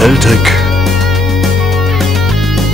Steltek,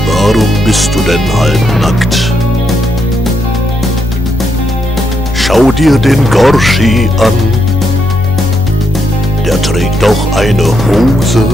warum bist du denn halbnackt? Schau dir den Gorschi an, der trägt doch eine Hose.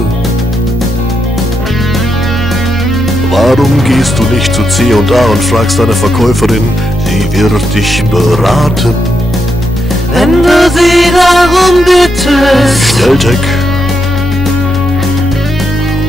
Warum gehst du nicht zu C&A und fragst deine Verkäuferin, sie wird dich beraten? Wenn du sie darum bittest, Steltek,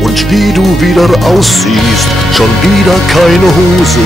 und wie du wieder aussiehst, schon wieder keine Hose,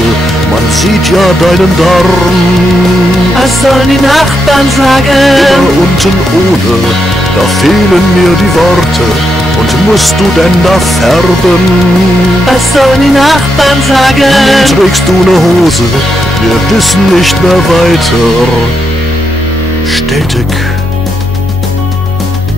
man sieht ja deinen Darm. was sollen die Nachbarn sagen? Immer unten ohne, da fehlen mir die Worte, und musst du denn da färben? Was sollen die Nachbarn sagen? Trägst du ne Hose, wir wissen nicht mehr weiter. Steltek,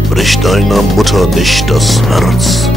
bricht deiner Mutter nicht das Herz.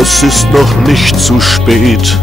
Es ist noch nicht zu spät,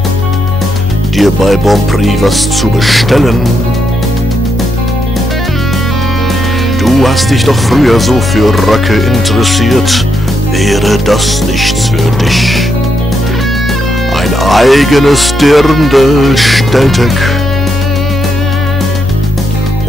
dir bei Bonprix was zu bestellen. Du hast dich doch früher so für Röcke interessiert, wäre das nichts für dich? Ein eigenes Dirndl, Steltek.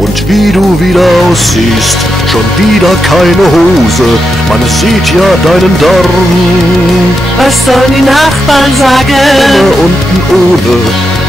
Und wie du wieder aussiehst, schon wieder keine Hose, man sieht ja deinen Darm. Was sollen die Nachbarn sagen? Immer unten ohne,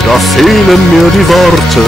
da fehlen mir die Worte.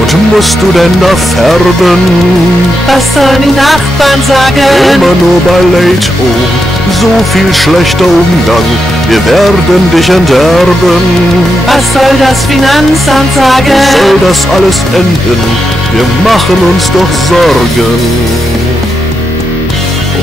Und musst du denn da färben? Was sollen die Nachbarn sagen? Immer nur bei Late Home, so viel schlechter Umgang, wir werden dich enterben. Was soll das Finanzamt sagen? Soll das alles enden? Wir machen uns doch Sorgen.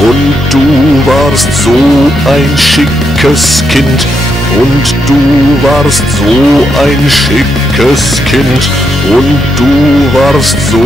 Und du warst so ein schickes Kind. Und du warst so ein schickes Kind. Und du warst so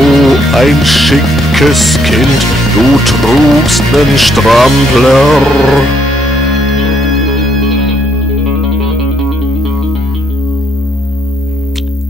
ein schickes Kind. Du trugst nen Strampler.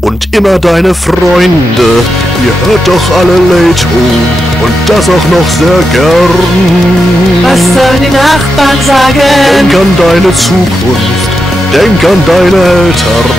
Und immer deine Freunde, ihr hört doch alle Late Home und das auch noch sehr gern. Was sollen die Nachbarn sagen? Denk an deine Zukunft, denk an deine Eltern,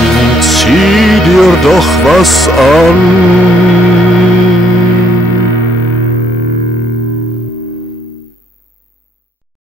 zieh dir doch was an.